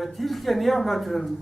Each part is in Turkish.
Ve tilke nimetün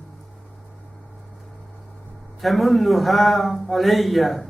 temunnuha aleyye.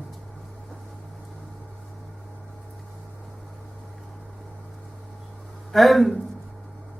En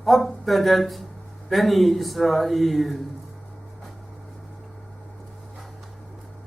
abbedet beni İsrail.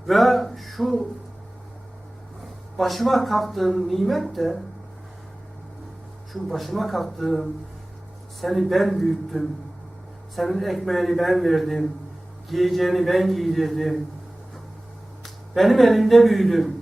Ve şu başıma kalktığım nimet de şu başıma kalktığım seni ben büyüttüm senin ekmeğini ben verdim giyeceğini ben giydirdim. Benim elimde büyüdüm.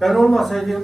Ben olmasaydım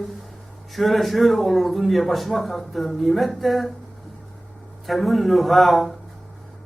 şöyle şöyle olurdun diye başıma kalktığım nimet de temunnuha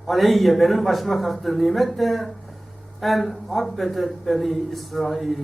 aleyye benim başıma kalktığım nimet de en abbedet beni İsrail.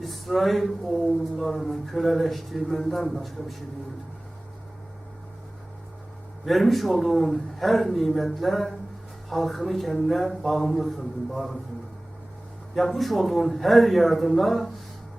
İsrail oğullarını köleleştirmenden başka bir şey değildir. Vermiş olduğun her nimetle halkını kendine bağımlı kıldın, bağlı kıldın. Yapmış olduğun her yardımla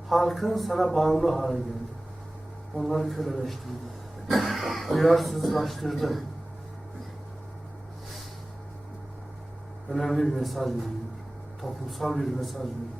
halkın sana bağımlı hale geldi. Onları köleleştirdi. Duyarsızlaştırdı. Önemli bir mesaj veriyor. Toplumsal bir mesaj veriyor.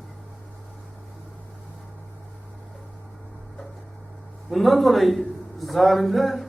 Bundan dolayı zalimler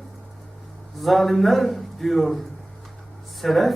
zalimler diyor selef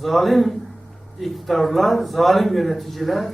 zalim iktidarlar, zalim yöneticiler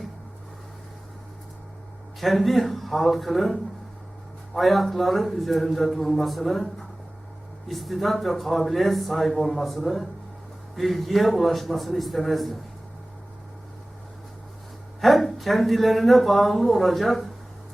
kendi halkının ayakları üzerinde durmasını, istidat ve kabiliyet sahip olmasını, bilgiye ulaşmasını istemezler. Hep kendilerine bağımlı olacak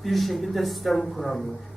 bir şekilde sistem kurarlar.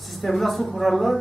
Sistemi nasıl kurarlar?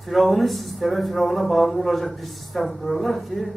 Firavun'un sisteme, Firavun'a bağımlı olacak bir sistem kurarlar ki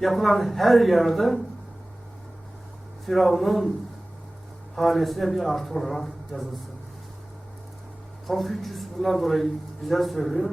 yapılan her yardım Firavun'un hanesine bir artı olarak yazılsın. Konfüçyüs bundan dolayı güzel söylüyor.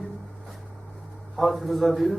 Halkınıza diyor,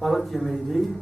balık yemeyi değil,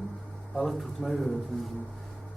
balık tutmayı öğretin diyor.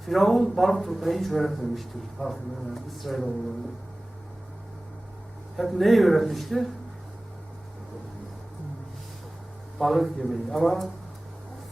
Firavun balık tutmayı hiç öğretmemiştir halkına, yani İsrailoğullarına. Hep neyi öğretmiştir? Balık yemeyi ama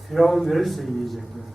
Firavun verirse yiyecekler.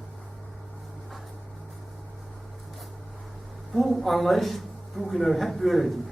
Bu anlayış bugüne hep böyle gidiyor.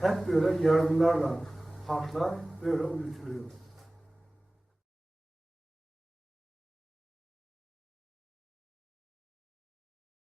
Hep böyle yardımlarla halklar böyle uyutuluyor.